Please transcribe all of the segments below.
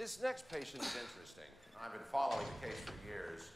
This next patient is interesting. I've been following the case for years.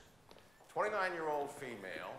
29-year-old female.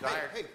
Dia- Hey,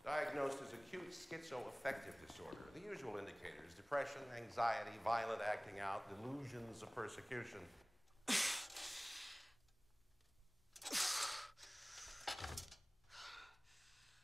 Diagnosed as acute schizoaffective disorder. The usual indicators depression, anxiety, violent acting out, delusions of persecution.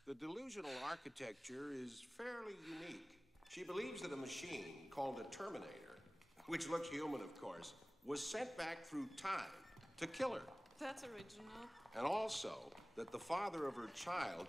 the delusional architecture is fairly unique. She believes that a machine called a Terminator, which looks human, of course, was sent back through time to kill her. That's original. And also that the father of her child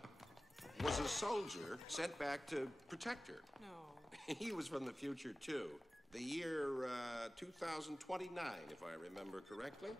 was a soldier sent back to protect her. No. He was from the future, too. The year uh, 2029, if I remember correctly.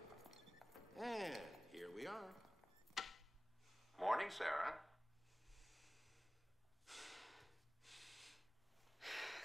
And here we are. Morning, Sarah.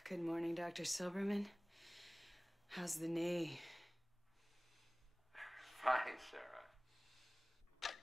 Good morning, Dr. Silberman. How's the knee? Fine, Sarah.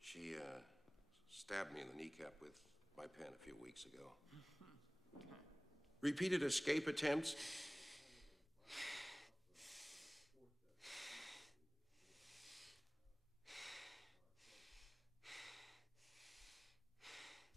She uh, stabbed me in the kneecap with my pen a few weeks ago. Repeated escape attempts.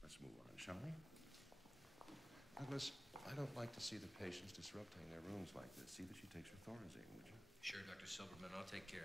Let's move on, shall we? Douglas, I don't like to see the patients disrupting their rooms like this. See that she takes her Thorazine, would you? Sure, Dr. Silberman, I'll take care